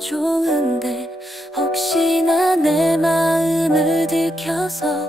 좋은데 혹시나 내 마음을 들켜서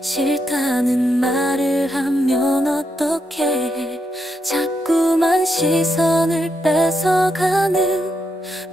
싫다는 말을 하면 어떻게 해? 자꾸만 시선을 뺏어가는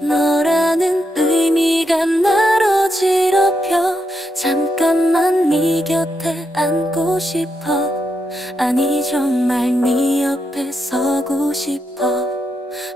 너라는 의미가 날 어지럽혀 잠깐만 네 곁에 앉고 싶어. 아니 정말 네 옆에 서고 싶어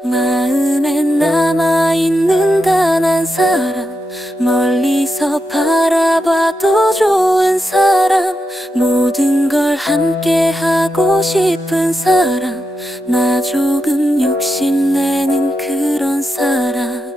마음에 남아있는 단 한 사람. 멀리서 바라봐도 좋은 사람. 모든 걸 함께 하고 싶은 사람. 나 조금 욕심내는 그런 사람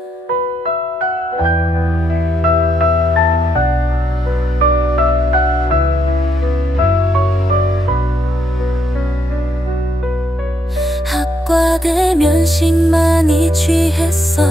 과대 면식 많이 취했어.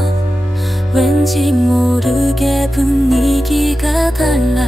왠지 모르게 분위기가 달라.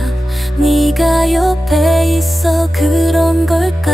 네가 옆에 있어 그런 걸까?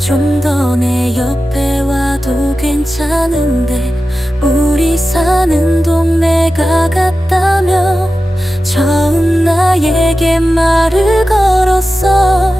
좀 더 내 옆에 와도 괜찮은데. 우리 사는 동네가 같다며. 처음 나에게 말을 걸었어.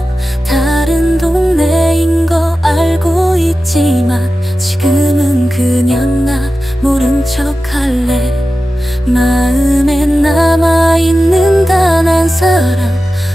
다른 동네인 거 알고 있지만 지금은 그냥 나 모른 척 할래. 마음에 남아있는 단 한 사람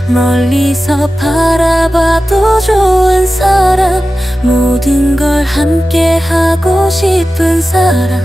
멀리서 바라봐도 좋은 사람 모든 걸 함께 하고 싶은 사람.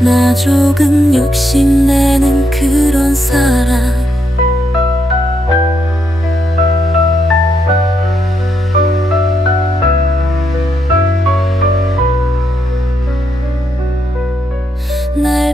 나 조금 욕심내는 그런 사람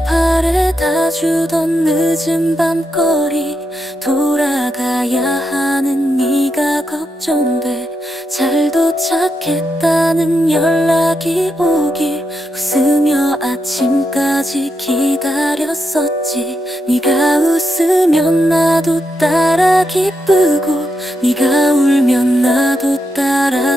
날 바래다 주던 늦은 밤거리 돌아가야 하는 네가 걱정돼. 잘 도착했다는 연락이 오길 웃으며 아침까지 기다렸었지. 네가 웃으면 나도 따라 기쁘고 네가 울면 나도 따라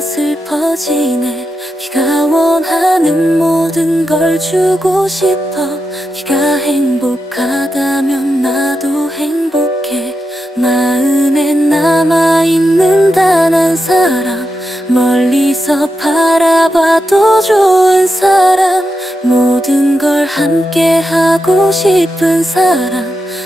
슬퍼지네. 네가 원하는 모든 걸 주고 싶어 네가 행복하다면 나도 행복해. 마음에 남아있는 단 한 사람 멀리서 바라봐도 좋은 사람 모든 걸 함께 하고 싶은 사람.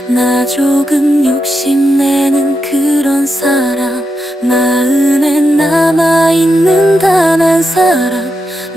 나 조금 욕심내는 그런 사람. 마음에 남아있는 단 한 사람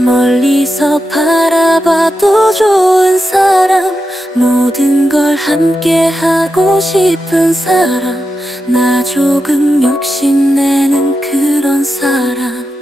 멀리서 바라봐도 좋은 사람 모든 걸 함께 하고 싶은 사람. 나 조금 욕심내는 그런 사람